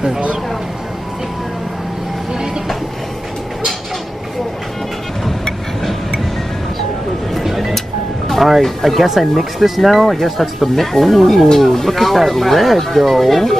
Alright, I guess I mixed this now. I guess that's the mix. Ooh, look at that red though.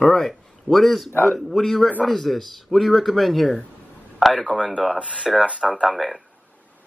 All right. What is what, uh, what do you re- what is this? What do you recommend here? I recommend uh, Shirunashi Tantanmen.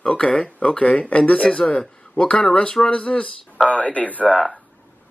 Okay, okay. And this is a what kind of restaurant is this? Uh, it is a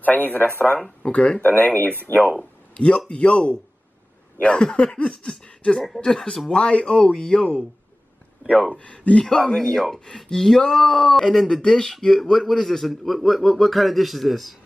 Chinese restaurant. Okay. The name is Yo. Yo yo. Yo. just just just Y O yo. Yo. Yo, mean, yo. yo, and then the dish. You, what, what is this? What, what, what, what kind of dish is this?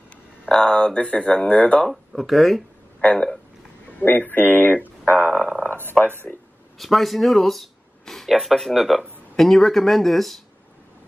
Uh, this is a noodle Okay, and we feed uh, spicy. Spicy noodles, Yeah, spicy noodles. and you recommend this?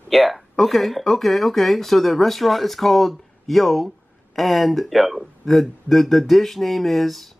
Yeah. Okay, okay, okay. So the restaurant is called Yo, and Yo. the the, the dish name is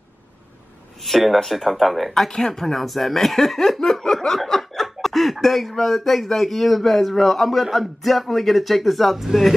Tantanmen. I can't pronounce that, man. Thanks, brother. Thanks, Nike. You're the best, bro. I'm gonna. I'm definitely gonna check this out today.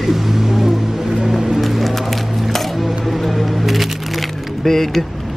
Big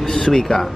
Suika.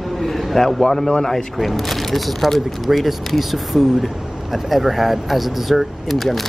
That watermelon ice cream. This is probably the greatest piece of food I've ever had as a dessert in general.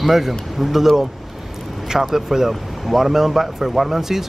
Amazing. The little chocolate for the watermelon for watermelon seeds.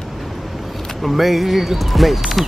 Amazing. Amazing.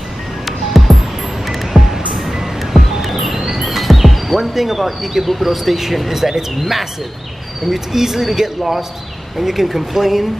One thing about Ikebukuro Station is that it's massive and it's easy to get lost and you can complain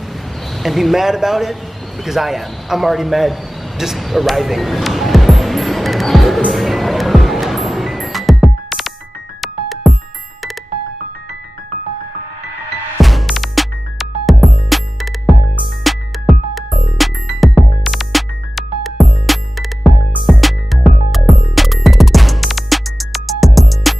and be mad about it because I am. I'm already mad just arriving.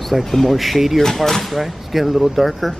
It's like the more shadier parts, right? It's getting a little darker.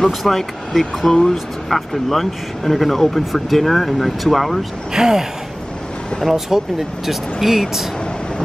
Looks like they closed after lunch and are gonna open for dinner in like two hours. and I was hoping to just eat.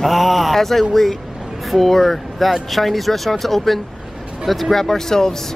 Ah. As I wait for that Chinese restaurant to open, let's grab ourselves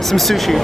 some sushi.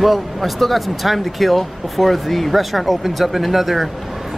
Well, I still got some time to kill before the restaurant opens up in another,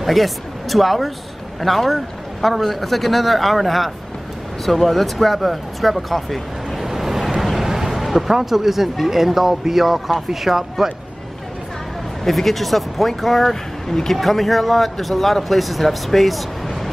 I guess, two hours, an hour. I don't really. It's like another hour and a half. So uh, let's grab a let's grab a coffee. The Pronto isn't the end-all, be-all coffee shop, but if you get yourself a point card and you keep coming here a lot, there's a lot of places that have space,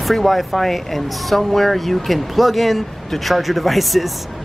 free Wi-Fi, and somewhere you can plug in to charge your devices.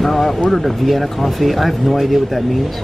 Now I ordered a Vienna coffee. I have no idea what that means.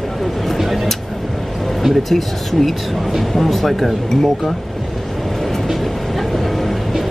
But it tastes sweet, almost like a mocha.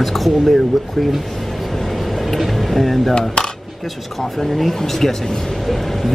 It's cold layer whipped cream. And uh, guess there's coffee underneath. I'm just guessing.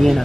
Vienna.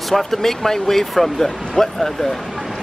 So I have to make my way from the what uh, the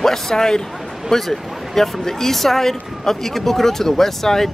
west side. What is it? Yeah, from the east side of Ikebukuro to the west side.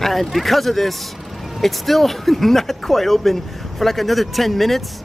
And because of this, it's still not quite open for like another 10 minutes.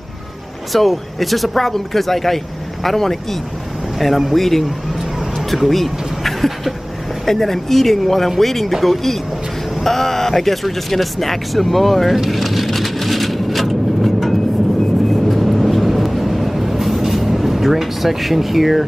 So it's just a problem because like I, I don't want to eat and I'm waiting to go eat. and then I'm eating while I'm waiting to go eat. Uh, I guess we're just gonna snack some more. Drink section here.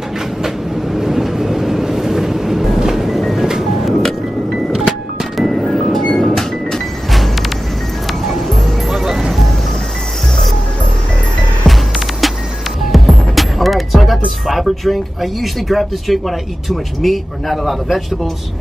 All right, so I got this fiber drink. I usually grab this drink when I eat too much meat or not a lot of vegetables.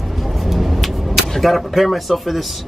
I gotta prepare myself for this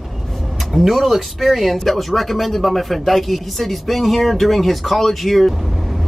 noodle experience that was recommended by my friend Daiki. He said he's been here during his college year.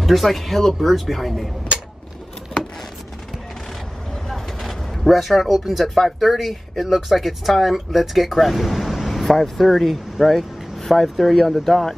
There's like hella birds behind me. Restaurant opens at 5.30. It looks like it's time. Let's get cracking. 5.30, right? 5.30 on the dot.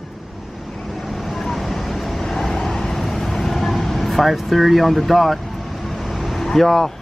5.30 on the dot. Y'all,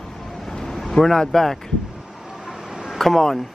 we're not back. Come on.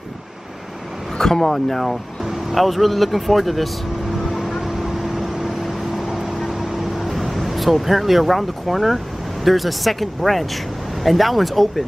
Come on now. I was really looking forward to this. So apparently around the corner, there's a second branch and that one's open.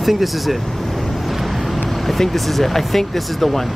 I think this is it. I think this is it. I think this is the one.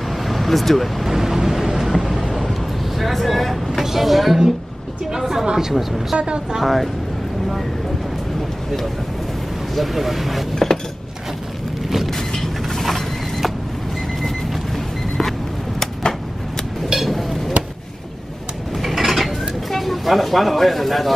Let's do it. 一 ¿Cuándo, cuándo voy a cenar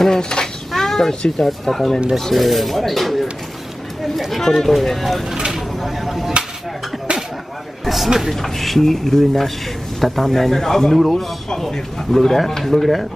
Unos torcitas también de She Tatamen noodles. Look at that, look at that.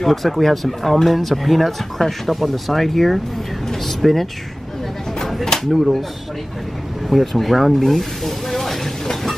Looks like we have some almonds or peanuts crushed up on the side here. Spinach, noodles. We have some ground beef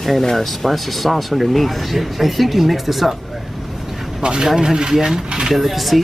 and a splash of sauce underneath. I think you mixed this up about 900 yen delicacy.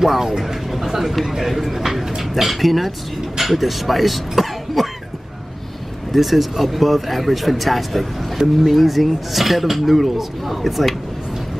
Wow. That peanuts with the spice. this is above average fantastic. Amazing set of noodles. It's like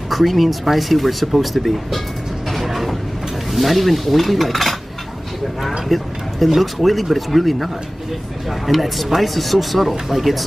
creamy and spicy where it's supposed to be. Not even oily, like it it looks oily but it's really not. And that spice is so subtle. Like it's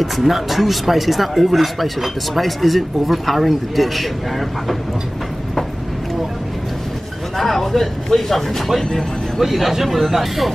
it's not too spicy, it's not overly spicy. Like the spice isn't overpowering the dish.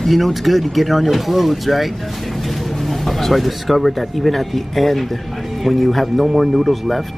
You know it's good, you get it on your clothes, right? So I discovered that even at the end, when you have no more noodles left,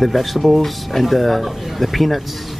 the vegetables and the, the peanuts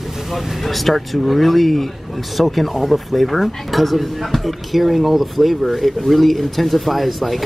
start to really soak in all the flavor. Because of it carrying all the flavor, it really intensifies like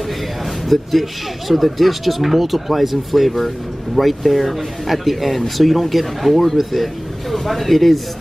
the dish. So the dish just multiplies in flavor right there at the end. So you don't get bored with it. It is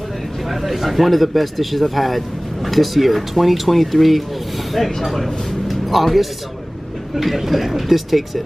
one of the best dishes I've had this year. 2023 August. This takes it.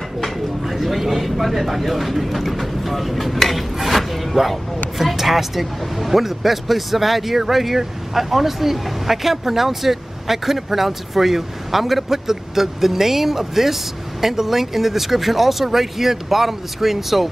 Wow. Fantastic. One of the best places I've had here, right here. I honestly, I can't pronounce it. I couldn't pronounce it for you. I'm gonna put the, the, the name of this and the link in the description, also right here at the bottom of the screen. So,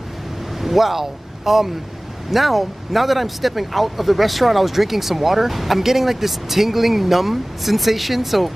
wow. Um, now, now that I'm stepping out of the restaurant, I was drinking some water. I'm getting like this tingling, numb sensation. So,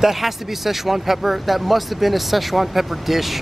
that has to be Szechuan pepper. That must have been a Szechuan pepper dish.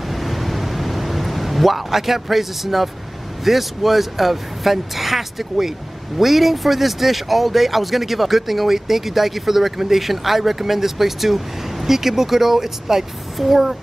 Wow, I can't praise this enough. This was a fantastic wait. Waiting for this dish all day. I was gonna give a good thing away. Thank you, Daiki, for the recommendation. I recommend this place too. Ikebukuro, it's like four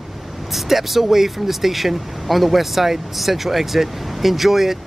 steps away from the station on the west side, central exit. Enjoy it.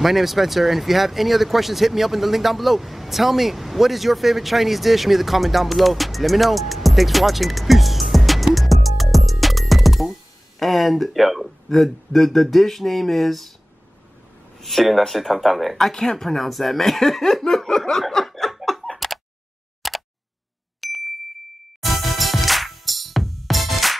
My name is Spencer, and if you have any other questions, hit me up in the link down below. Tell me, what is your favorite Chinese dish? Leave me the comment down below. Let me know. Thanks for watching. Peace. And Yo, the, the, the dish name is... Shirunashi Tantanmen. I can't pronounce that, man.